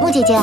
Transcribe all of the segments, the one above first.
木姐姐，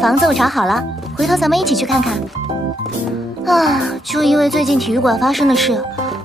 房子我找好了，回头咱们一起去看看。啊，就因为最近体育馆发生的事，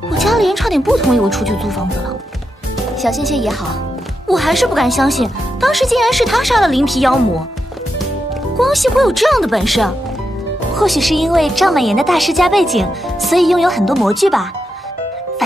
我家里人差点不同意我出去租房子了。小仙仙也好，我还是不敢相信，当时竟然是他杀了灵皮妖母。光系会有这样的本事？或许是因为赵满言的大世家背景，所以拥有很多模具吧。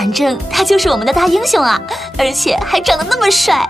反正他就是我们的大英雄啊，而且还长得那么帅。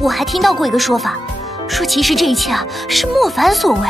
我还听到过一个说法，说其实这一切啊是莫凡所为。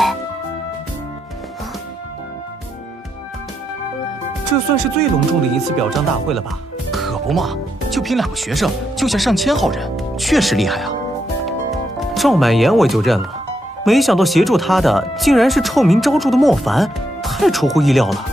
这算是最隆重的一次表彰大会了吧？可不嘛，就凭两个学生救下上千号人，确实厉害啊！赵满言我就认了，没想到协助他的竟然是臭名昭著的莫凡，太出乎意料了。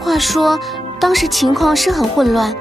话说，当时情况是很混乱，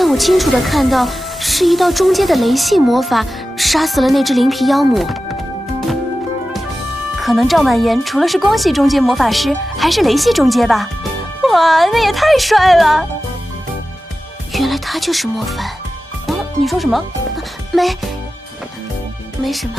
但我清楚的看到是一道中阶的雷系魔法杀死了那只灵皮妖母。可能赵满言除了是光系中阶魔法师，还是雷系中阶吧。哇，那也太帅了！原来他就是莫凡。嗯，你说什么？没，没什么。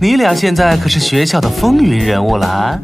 你俩现在可是学校的风云人物了，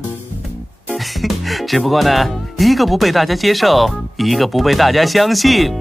只不过呢，一个不被大家接受，一个不被大家相信。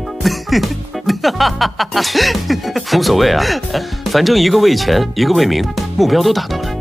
无所谓啊，反正一个为钱，一个为名，目标都达到了。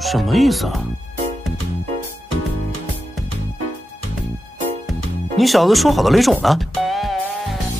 什么意思啊？你小子说好的雷种呢？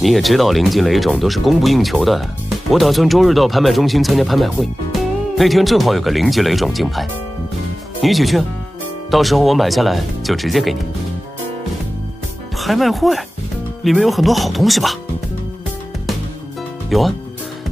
你也知道，灵金雷种都是供不应求的。我打算周日到拍卖中心参加拍卖会，那天正好有个零级雷种竞拍，你一起去，到时候我买下来就直接给你。拍卖会，里面有很多好东西吧？有啊，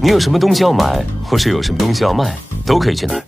你有什么东西要买，或是有什么东西要卖，都可以去那儿。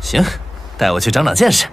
行，带我去长长见识。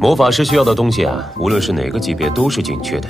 魔法师需要的东西啊，无论是哪个级别都是紧缺的。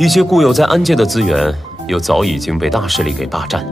一些固有在安界的资源，又早已经被大势力给霸占。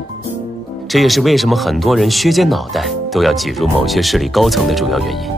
这也是为什么很多人削尖脑袋都要挤入某些势力高层的主要原因。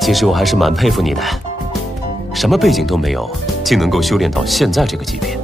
其实我还是蛮佩服你的，什么背景都没有，竟能够修炼到现在这个级别。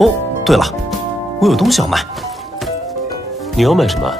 哦，对了，我有东西要卖。你要买什么？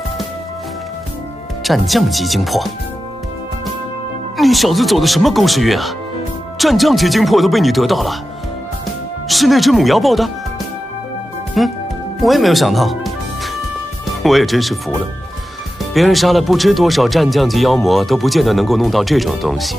战将级精魄，你小子走的什么狗屎运啊！战将级精魄都被你得到了，是那只母妖报的？嗯，我也没有想到，我也真是服了，别人杀了不知多少战将级妖魔都不见得能够弄到这种东西。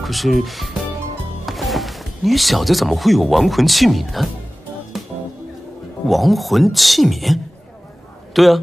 可是，你小子怎么会有亡魂器皿呢？亡魂器皿？对啊。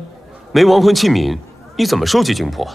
没亡魂器皿，你怎么收集精魄？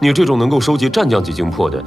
你这种能够收集战将级精魄的，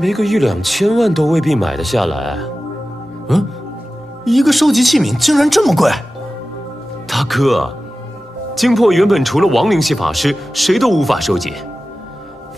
没个一两千万都未必买得下来。嗯，一个收集器皿竟然这么贵？大哥，精魄原本除了亡灵系法师，谁都无法收集。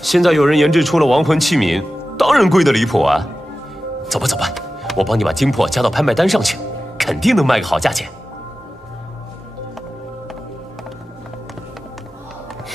现在有人研制出了亡魂器皿，当然贵得离谱啊！走吧走吧，我帮你把精魄加到拍卖单上去，肯定能卖个好价钱。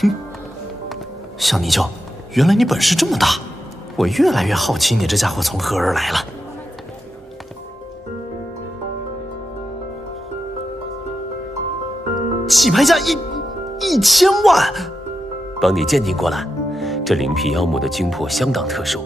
哼，小泥鳅，原来你本事这么大，我越来越好奇你这家伙从何而来了。起拍价一一千万，帮你鉴定过了，这灵皮妖母的精魄相当特殊，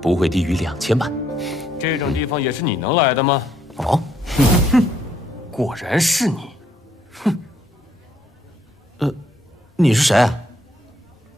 不会低于两千万。这种地方也是你能来的吗？哦，哼，果然是你，哼，呃。你是谁？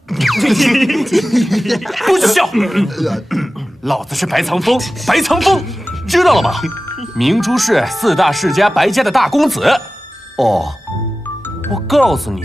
不许笑！老子是白藏风，白藏风，知道了吗？明珠是四大世家白家的大公子。哦，我告诉你，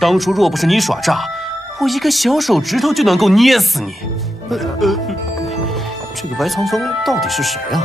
当初若不是你耍诈，我一个小手指头就能够捏死你。呃呃，这个白藏风到底是谁啊？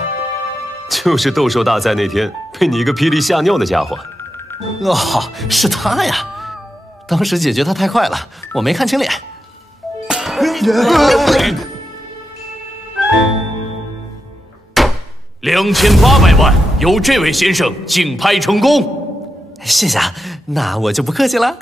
就是斗兽大赛那天被你一个霹雳吓尿的家伙。哦，是他呀。当时解决他太快了，我没看清脸。两千八百万，由这位先生竞拍成功。谢谢啊，那我就不客气了。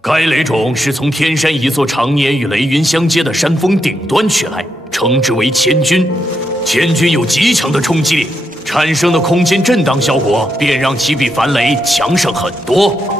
该雷种是从天山一座常年与雷云相接的山峰顶端取来，称之为千钧。千钧有极强的冲击力，产生的空间震荡效果便让其比凡雷强上很多。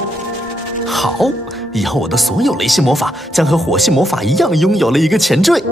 好，以后我的所有雷系魔法将和火系魔法一样，拥有了一个前缀，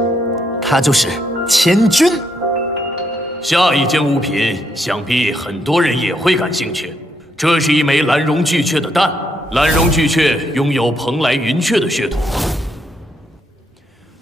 它就是千钧。下一件物品，想必很多人也会感兴趣。这是一枚蓝绒巨雀的蛋。蓝绒巨雀拥有蓬莱云雀的血统。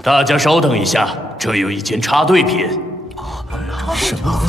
大家稍等一下，这有一件插队品。什么？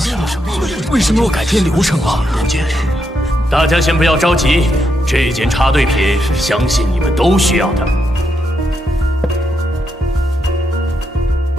为什么要改变流程啊？大家先不要着急，这件插队品，相信你们都需要的。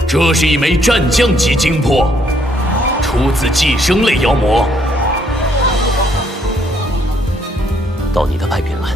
这是一枚战将级精魄。出自寄生类妖魔，到你的派品了。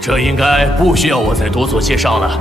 这应该不需要我再多做介绍了。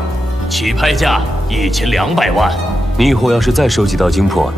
起拍价一千两百万。你以后要是再收集到精魄，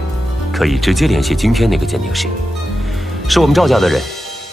可以直接联系今天那个鉴定师，是我们赵家的人，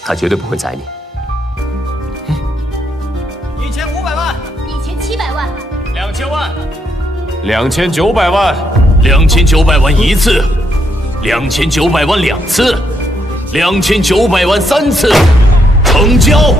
他绝对不会宰你。一千五百万，一千七百万，两千万，两千九百万，两千九百万一次。两千九百万两次，两千九百万三次，成交。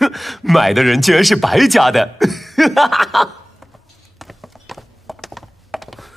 买的人竟然是白家的，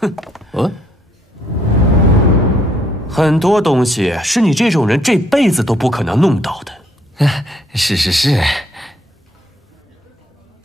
哼，呃，很多东西是你这种人这辈子都不可能弄到的。是是是。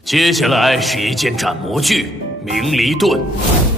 接下来是一件斩魔具。明离盾，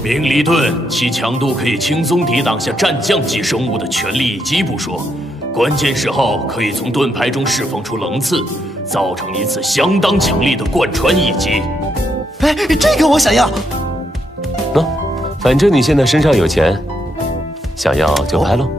明离盾，其强度可以轻松抵挡下战将级生物的全力一击不说，关键时候可以从盾牌中释放出棱刺，造成一次相当强力的贯穿一击。哎，这个我想要。喏，反正你现在身上有钱，想要就拍喽。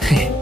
嘿，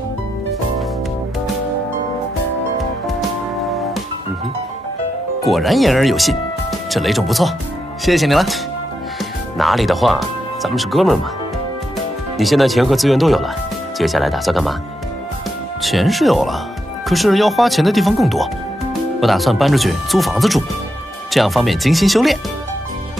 嗯哼，果然言而有信，这雷总不错。谢谢你了，哪里的话，咱们是哥们儿嘛。你现在钱和资源都有了，接下来打算干嘛？钱是有了，可是要花钱的地方更多。我打算搬出去租房子住，这样方便精心修炼。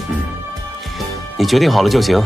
嗯，你决定好了就行。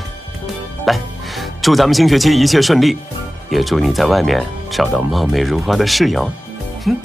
来，祝咱们新学期一切顺利，也祝你在外面找到貌美如花的室友。哼。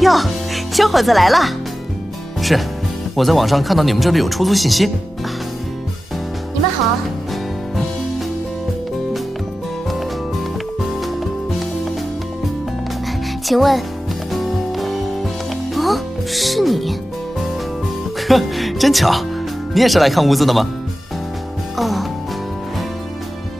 哟小伙子来了，是，我在网上看到你们这里有出租信息。你们好，请问，哦，是你？呵，真巧，你也是来看屋子的吗？哦，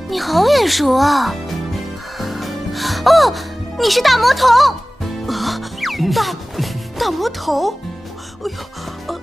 你好眼熟啊！哦，你是大魔头啊，大。大魔头，哎呦，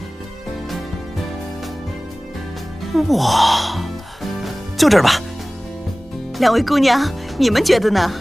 呃，哇，就这儿吧。两位姑娘，你们觉得呢？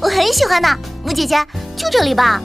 我很喜欢呢，木姐姐，就这里吧。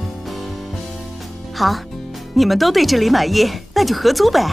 好，你们都对这里满意，那就合租呗。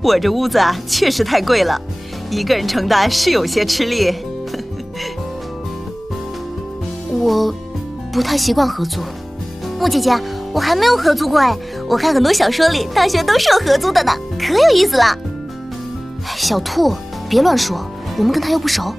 我这屋子啊，确实太贵了，一个人承担是有些吃力。我不太习惯合租，木姐姐。我还没有合租过哎，我看很多小说里大学都是有合租的呢，可有意思了。小兔，别乱说，我们跟他又不熟。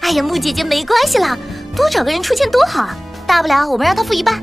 哎呀，木姐姐没关系啦，多找个人出钱多好啊，大不了我们让他付一半。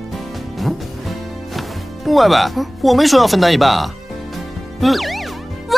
嗯，喂喂，我没说要分担一半啊。嗯，喂，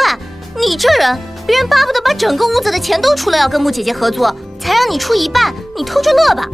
你这人，别人巴不得把整个屋子的钱都出了要跟木姐姐合作，才让你出一半，你偷着乐吧。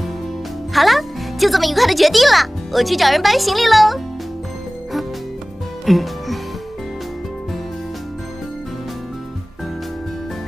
好了，就这么愉快的决定了。我去找人搬行李喽。嗯。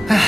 唉，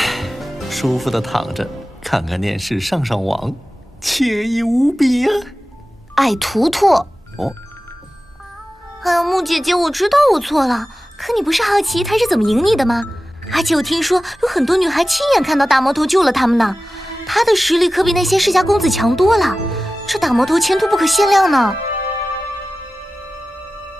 舒服的躺着，看看电视，上上网，惬意无比呀。爱图图。哦。哎呀，木姐姐，我知道我错了，可你不是好奇他是怎么赢你的吗？而且我听说有很多女孩亲眼看到大魔头救了他们呢，他的实力可比那些世家公子强多了，这大魔头前途不可限量呢。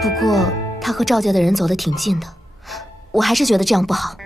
不过他和赵家的人走得挺近的，我还是觉得这样不好。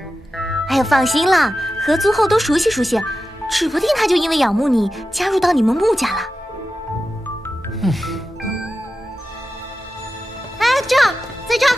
哎呀，放心啦，合租后都熟悉熟悉，指不定他就因为仰慕你加入到你们穆家了。嗯。哎，这儿，在这儿，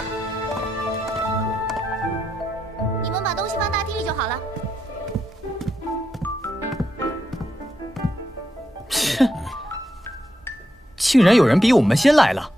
你们把东西放大厅里就好了。切，竟然有人比我们先来了，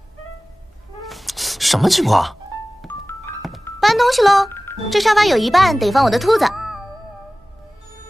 什么情况？搬东西喽。这沙发有一半得放我的兔子。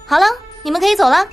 好了，你们可以走了。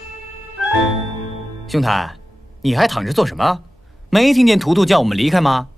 兄台，你还躺着做什么？没听见图图叫我们离开吗？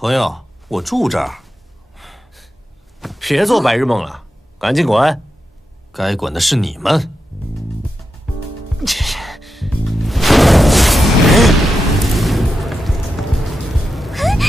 朋友，我住这儿。别做白日梦了，赶紧滚！该滚的是你们。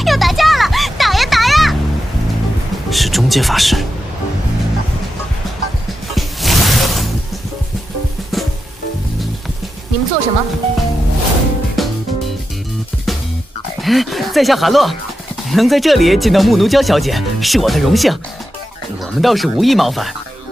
要打架了，打呀打呀！是中阶法师。你们做什么？在下韩洛，能在这里见到木奴娇小姐是我的荣幸。我们倒是无意冒犯，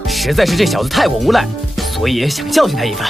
实在是这小子太过无赖，所以想教训他一番。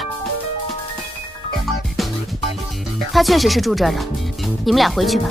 他确实是住这儿的，你们俩回去吧，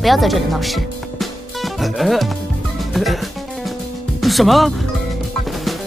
不要在这里闹事。什么？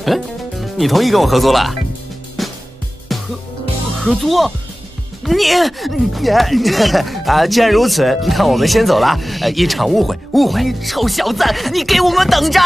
哎，你同意跟我合租了？合合租？你你 啊，既然如此，那我们先走了。一场误会，误会！你臭小子，你给我们等着！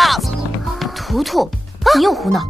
图图，你又胡闹！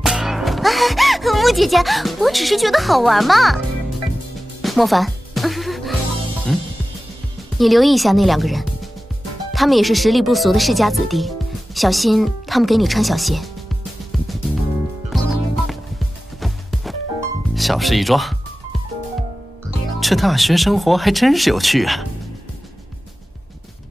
木姐姐，我只是觉得好玩嘛。莫凡，嗯，你留意一下那两个人，他们也是实力不俗的世家子弟，小心他们给你穿小鞋。小事一桩。这大学生活还真是有趣啊！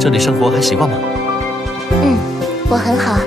这里生活还习惯吗？嗯，我很好。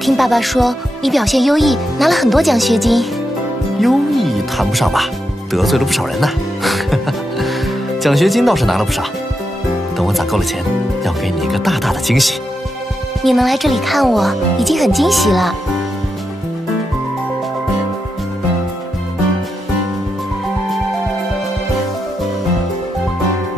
听爸爸说你表现优异，拿了很多奖学金。优异谈不上吧。得罪了不少人呢，奖学金倒是拿了不少。等我攒够了钱，要给你一个大大的惊喜。你能来这里看我，已经很惊喜了。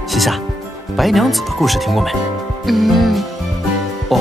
西夏，白娘子的故事听过没？嗯。哦，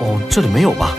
哦，这里没有吧？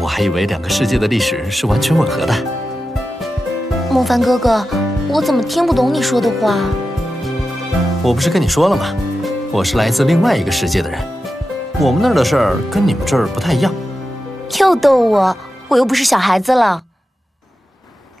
我还以为两个世界的历史是完全吻合的。莫凡哥哥。我怎么听不懂你说的话？我不是跟你说了吗？我是来自另外一个世界的人，我们那儿的事儿跟你们这儿不太一样。又逗我，我又不是小孩子了。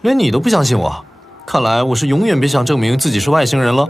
连你都不相信我，看来我是永远别想证明自己是外星人了。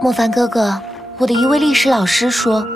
莫凡哥哥。我的一位历史老师说，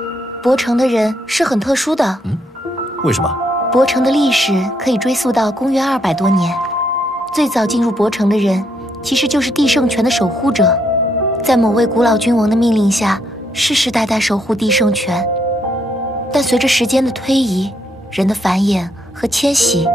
博城的人是很特殊的。嗯，为什么？博城的历史可以追溯到公元二百多年，最早进入博城的人其实就是帝圣泉的守护者，在某位古老君王的命令下，世世代代守护帝圣泉。但随着时间的推移，人的繁衍和迁徙，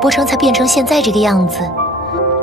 博城才变成现在这个样子。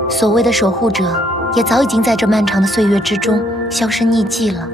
所谓的守护者，也早已经在这漫长的岁月之中销声匿迹了。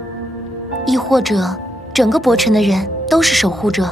亦或者，整个博城的人都是守护者。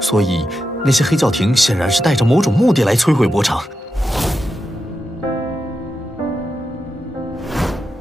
所以，那些黑教廷显然是带着某种目的来摧毁博城。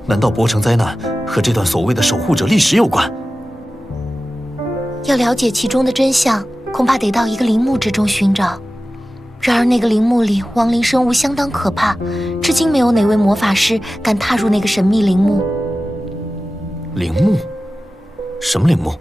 难道博城灾难和这段所谓的守护者历史有关？要了解其中的真相，恐怕得到一个陵墓之中寻找。然而，那个陵墓里亡灵生物相当可怕，至今没有哪位魔法师敢踏入那个神秘陵墓。陵墓。什么陵墓？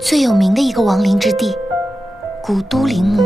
最有名的一个亡灵之地——古都陵墓。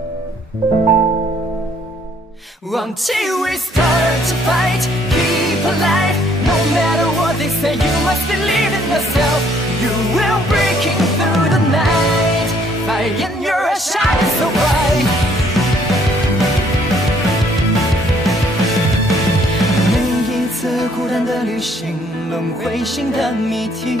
的旅行，轮回新的谜题，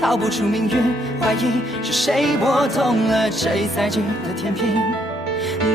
逃不出命运，怀疑是谁拨动了这一赛季的天平。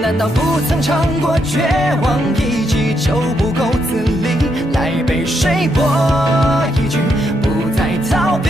难道不曾尝过绝望一击就不够自立？来杯水波一句，不再逃避，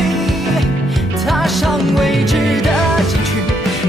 踏上未知的禁区，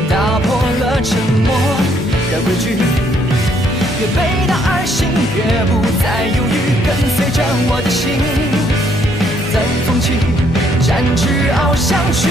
打破了沉默的规矩。越背道而行，越不再犹豫，随着我的心，等风起，展翅翱翔去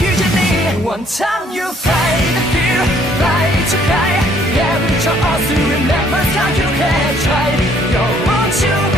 遇见你。One time you fly the fear, fly too high, every chance to remember how you had tried. You want to.